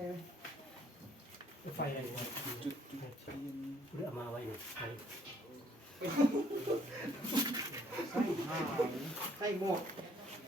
ช่ไหมไฟอะไรวะจุดจุดเทียนหรือเอามาไว้เนี่ยไฟไส้ผ้าไส้หมวก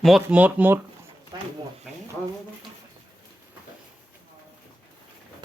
หมดหมดหมดไส้หมวกไหม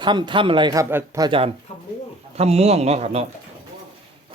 ถ้ำถ้ำอะไรครับอะพระอาจารย์ทำม่วงถ้ำม่วงเนาะครับเนาะ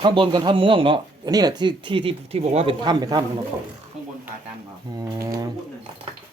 ข้างบนกันถ้ำม่วงเนาะอันนี้แหละที่ที่ที่ที่บอกว่าเป็นถ้ำเป็นถ้ำเนาะข้างบนผาจันทร์เหรออืมมาบ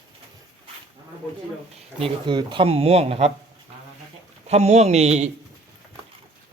นที่เรานี่ก็คือถ้ำม่วงนะครับมาแล้วครับเนี่ยถ้ำม่วงนี่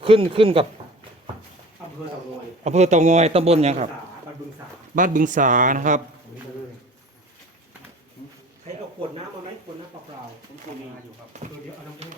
ขึ้นขึ้นกับอำเภอเต่างอยอำเภอเตางอยตำบลหยังครับ บ้านบึงสาบ้านบึงสานะครับใครเอาขวดน้ำมาไหมขวดน้ำเปล่าผมกูมีอยู่ครับๆเออเดี๋ยวเอาน้ำแห้ง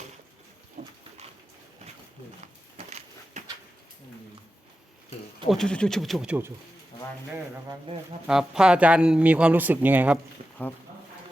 โอ้ชุชุชุชุชุชุชุระวังเด้อระวังเด้อครับอ่าพระอาจารย์มีความรู้สึกยังไงครับ ครับ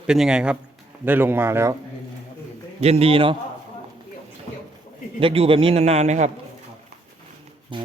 เป็นยังไงครับ ได้ลงมาแล้ว เย็นดีเนาะอยากอยู่แบบนี้นานๆไหมครับอ๋อ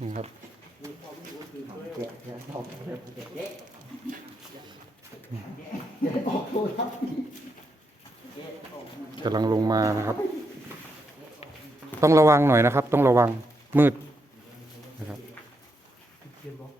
นี่ครับกำลังลงมานะครับ ต้องระวังหน่อยนะครับ ต้องระวังมืดนะครับ เตรียมบอก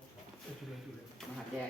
มหาแจก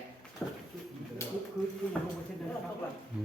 คือคือลงไปเช่นเดิมครับ อื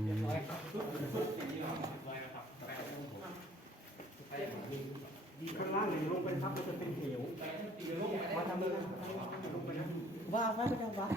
ม ข้างล่างเนี่ยลงไปครับมันจะเป็นเหวมาทำเลยนะลงไปนะว่าไว้ไม่ต้องว่า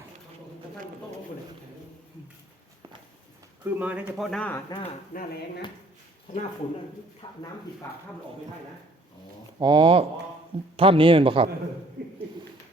ท่านต้องลงไปเลย คือมาในเฉพาะหน้าหน้าหน้าแรงนะถ้าหน้าฝนน่ะถ้าน้ำติดปากถ้ำมันออกไม่ได้นะอ๋อถ้ำนี้เป็นปะครับ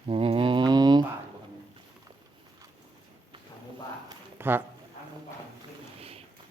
อืมป่าอยู่ครับเนี่ยถามหมู่บ้านพระ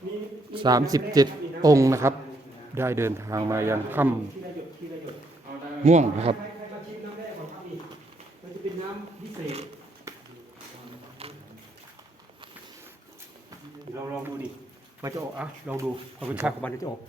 มีมีสามสิบเจ็ดองค์นะครับ ได้เดินทางมายังถ้ทีละหยดทีละหยดำม่วงนะครับใครใครมาชิมน้ำแรกของถ้ำนี่มันจะเป็นน้ำพิเศษเราลองดูดิมันจะออกอะลองดูความเป็นชาติของมันจะออก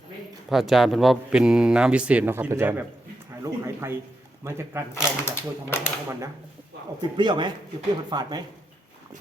พระอาจารย์เป็นว่าเป็นน้ำพิเศษเนาะครับกินอาจาแล้รวย์แบบหายโรคหายภัย มันจะกลั่นกรองมาจากโดยธรรมชาติของมันนะออกเปรี้ยวๆไหมเปรี้ยวๆฝาดๆไหม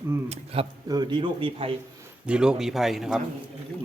อืมครับเออดีโรคดีภัย ดีโรคดีภัยนะครับอื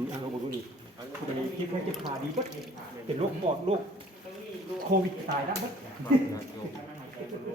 มเอาลองดูดิอันนี้ที่แค่จะผ่าดีปั๊บเป็นโรคปอดโรคโควิดตายนะปั๊บ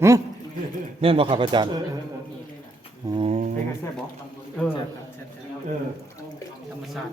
หึแม่นบ่ครับอาจารย์เออเออเอออืมเป็นไงแซ่บบอเออเออธรรมชาติ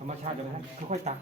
ธรรมชาติเดี๋ยวนะค่อยๆตัก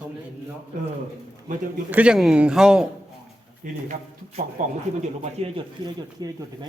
ส้มๆเห็นเนาะเออมันจะหยุดคือยังเฮานี่นี่ครับป่องป่องๆบางทีมันหยดลงมาทีละหยดทีละหยดทีละหยดเห็นไหม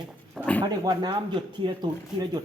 เขาเรียกว่าน้ำหยดทีละตุทีละหยด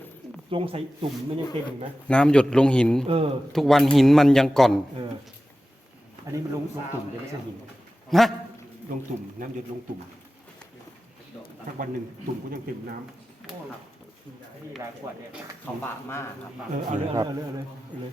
ลงใส่ตุ่มมันยังเต็มเห็นไหมน้ำหยดลงหิน เออ ทุกวันหินมันยังก่อนเออ อันนี้มันลงลงตุ่มเดี๋ยวไม่ใช่หินฮะลงตุ่มน้ำหยดลงตุ่มสักวันหนึ่งตุ่มก็ยังเต็มน้โอ้ครับที่หลายขวดเนี่ยเขาบากมากครับำเออเอาเลยเอาเลยเอาเลยเอาเลย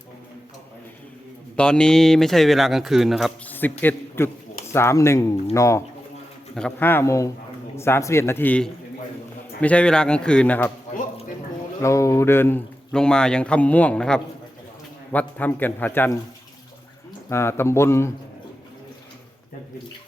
ตอนนี้ไม่ใช่เวลากลางคืนนะครับ 11.31 น นะครับ5โมง31 นาที ไม่ใช่เวลากลางคืนนะครับ เราเดินลงมายังถ้ำม่วงนะครับ วัดถ้ำแก่นผาจันทร์อ่าตำบล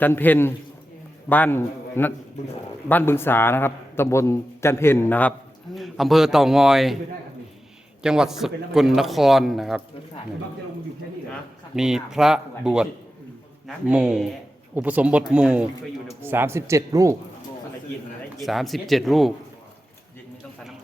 จันเพนบ้านบ้านบึงสานะครับตำบลจันเพนนะครับอำเภอเต่างอย จังหวัดสกลนครนะครับ มีพระบวชหมู่ อุปสมบทหมู่ 37 รูปอะไรกินอะไรกิน37 รูป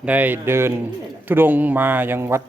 ไม่ต้องใส่น้ำได้เดินทุดงค์มายังวัด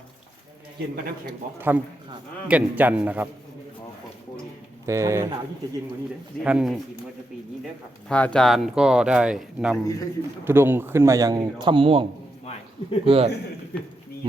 เย็นปานน้ำแข็งบอกทำแก่นจันทร์นะครับขอขอบคุณแต่ถ้าหน้าหนาวยิ่งจะเย็นกว่านี้เลยท่านกินวันปีนี้เด้อครับพระอาจารย์ก็ได้นำทุดงค์ขึ้นมายังถ้ำม่วงไม่เพื่อ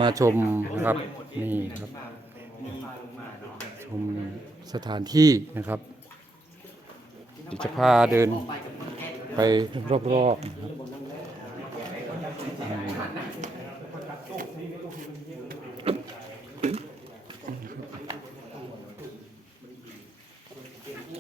มาชมนะครับนี่นะครับมีลงมาเนาะชมสถานที่นะครับเดี๋ยวจะพาเดินไปรอบๆนะครับ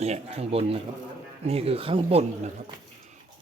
เนี่ยข้างบนนะครับ นี่คือข้างบนนะครับ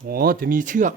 อ๋อจะมีเชือก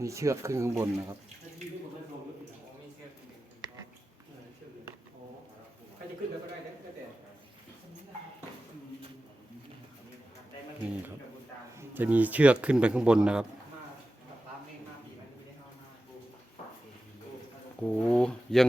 มีเชือกขึ้นข้างบนนะครับนี่ครับ จะมีเชือกขึ้นไปข้างบนนะครับโอ้ยัง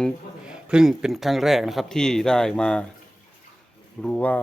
เพิ่งเป็นครั้งแรกนะครับที่ได้มา รู้ว่า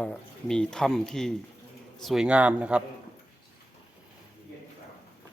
มีถ้ำที่สวยงามนะครับ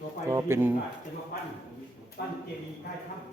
ต่อไปก็เป็นจะมาปั้นปั้นเจดีย์ใต้ถ้ำ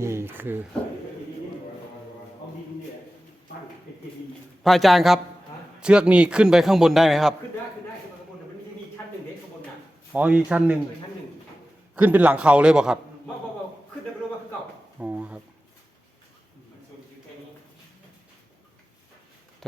นี่คือเอาดินเนี่ยปั้นเป็นเจดีย์พระอาจารย์ครับ เชือกนี้ขึ้นไปข้างบนได้ไหมครับขึ้นได้ขึ้นได้ขึ้นมาข้างบนแต่มันจะมีชั้นหนึ่งเด็กข้างบนน่ะอ๋อมีชั้นหนึ่งเลยชั้นหนึ่งขึ้นเป็นหลังเขาเลยบอกครับว่าว่าว่าขึ้นได้ไม่รู้ว่าคือเก่าอ๋อครับ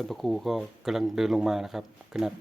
ท่านพระครูก็กำลังเดินลงมานะครับ ขนาด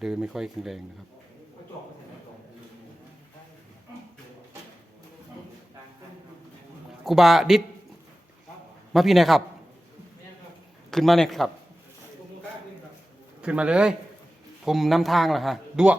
เดินไม่ค่อยแข็งแรงนะครับครูบาดิษมาพี่หนอยครับ ขึ้นมาเนี่ยครับ ขึ้นมาเลย ผมนำทางเหรอฮะดวก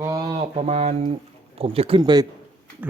ก็ประมาณผมจะขึ้นไป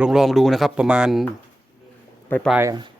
ลองลองดูนะครับ ประมาณปลายปลายอะ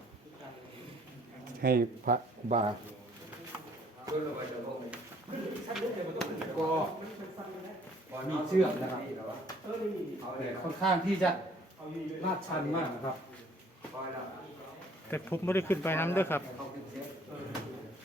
ให้พระครูบาก็มีเชือกนะครับแต่ค่อนข้างที่จะลาดชันมากนะครับ แต่ผมไม่ได้ขึ้นไปน้ำด้วยครับ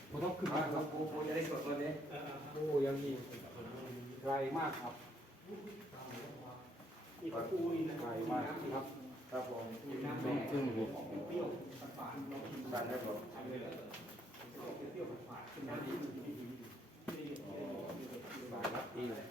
ผมต้องขึ้นมาครับโอ้โหจะได้สดตัวนี้โอ้ยังมีไกลมากครับนี่ก็ปูนี่นะไกลมากครับ ครับผมต้องขึ้นเลยกันได้ผมสายลัดนี่เลย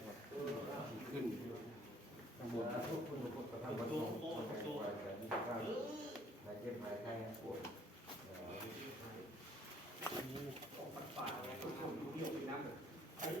ขึ้นข้างบน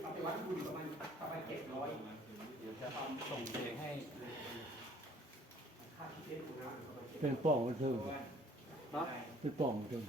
เอาไปวัดดูดิประมาณประมาณเจ็ดร้อย เดี๋ยวจะส่งเพลงให้ ค่าที่เล่นของน้ำประมาณ เป็นป่องเทิงเป็นป่องเทิง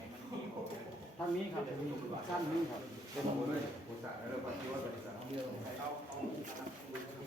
ทางนี้ครับท่านนี้ครับเป็นมเลย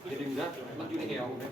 จะดึงนะมันอยู่ในเอวเนี่ย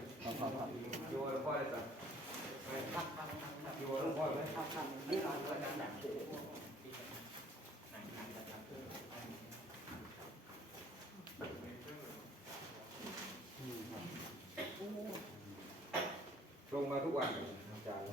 ลงมาทุกวันอาจารย์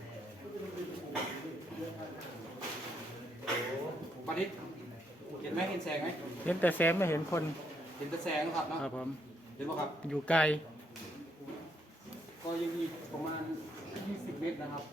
มาดิเห็น ไหมเห็นแสงไหมเห็นแต่แสงไม่เห็นคนเห็นแต่แสงครับเนาะครับผมเห็นไหมครับ อยู่ไกล ก็ยังอีกประมาณ 20 เมตรนะครับ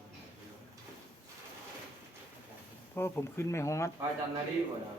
เพราะผมขึ้นไม่ฮอดอาจารย์นาดีก่อนนะ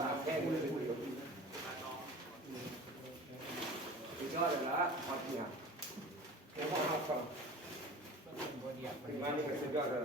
ปากแก้มือคุยกับสุดยอดเลยละครับเนี่ยเดี๋ยวพ่อครับก่อนถึงวันนี้ก็สุดยอดเลย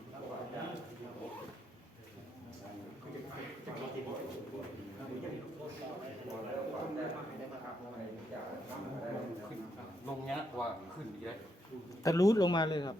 นี้ยกว่าขึ้นอีกแล้วทะลุลงมาเลยครับ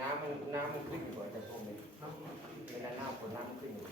น้ำมันน้ำมันขึ้นอยู่แต่ผมเนี่ยเวลาน้ำฝนน้ำมันขึ้นอยู่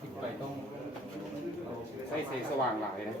ขึ้นไปต้องใช้แสงสว่างหลายนะ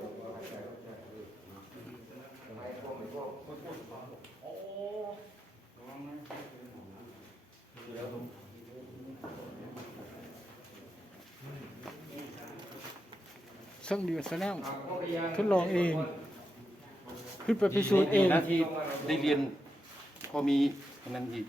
ไม้ พวกไม้พวกซึ่งดีซะแล้วอ่าพวกพยานทดลองเอง ขึ้นไปพิสูจน์เอง นะที่ได้เรียนพอมีอันนั้นอีก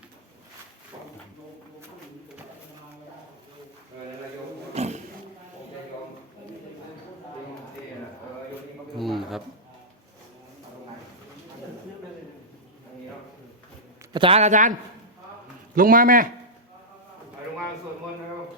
เออแล้วโยมผมจะโยมโยมเสียนะเออโยมนี่มันก็อืมครับอันนี้เนาะอาจารย์อาจารย์ ลงมาแม่ ไปโรงงานสวดมนต์นะครับ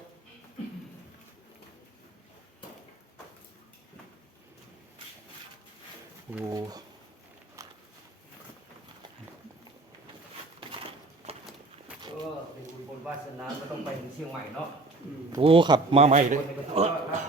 โอ้ เออเป็นบุญบนวาสนาก็ต้องไปถึงเชียงใหม่เนาะโหครับมาใหม่เลย คนนี้ก็สุดยอดครับ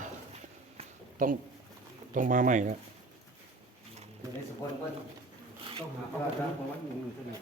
ต้องต้องมาใหม่แล้วอยู่ในสมคนเพิ่นต้องหาพระพุทธรูปมาไว้อยู่หนึ่งเสน่ห์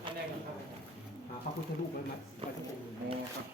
หาพระพุทธรูปแล้วนะไว้ทุกองค์เลยแม่ครับ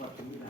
ว่าเป็นที่ไหน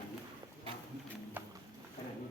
ขนาดนี้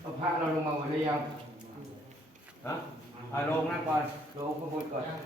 เอาพระเราลงมาหมดหรือยังฮะเอาลงนั่นก่อนลงข้างบนก่อนเอา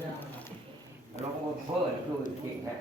ลงข้างบนเพิ่นคือเก่งแท้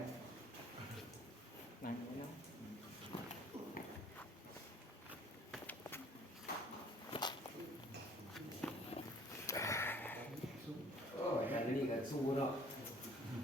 โอ้ยอันนี้ก็สู้เนาะ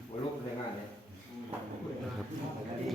หัวลุกเลยงานเนี่ย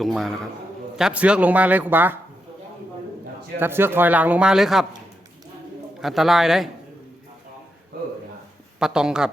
ลงมาแล้วครับ จับเสือกลงมาเลยครูบา จับเสือกถอยหลังลงมาเลยครับ อันตรายเลยเออนะ ปะตองครับ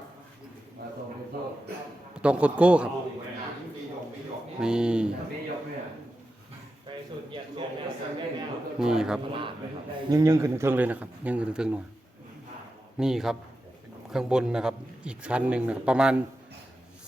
มาตรงนี้ก็ ปะ ตองโคตรโก้ครับ นี่นี่ครับ ยังยังขึ้นถึงๆเลยนะครับ ยังขึ้นถึงๆหน่อยนี่ครับ ข้างบนนะครับ อีกชั้นหนึ่งนะครับ ประมาณ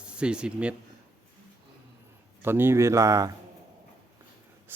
40 เมตร ตอนนี้เวลา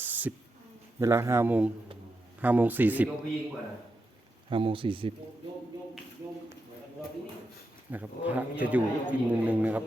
10 เวลา5โมง5โมง40ยกวิ่งกว่านะห้าโมงสี่สิบนะครับพระจะอยู่อีกมุมหนึ่งนะครับ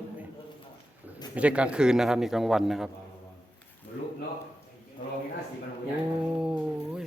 ไม่ใช่กลางคืนนะครับนี่กลางวันนะครับลุกเนาะลองห้าสิบมันหัวใหโอ้ญ่ย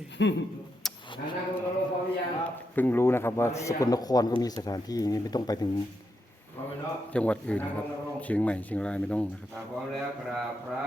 นั่งนั่งลงลงพอหรือยังเพิ่งรู้นะครับว่าสกลนครก็มีสถานที่อย่างนี้ไม่ต้องไปถึงพร้อมเนาะจังหวัดอื่นนะครับ เชียงใหม่เชียงรายไม่ต้องนะครับพร้อมแล้วกราบพระ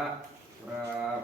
กราบ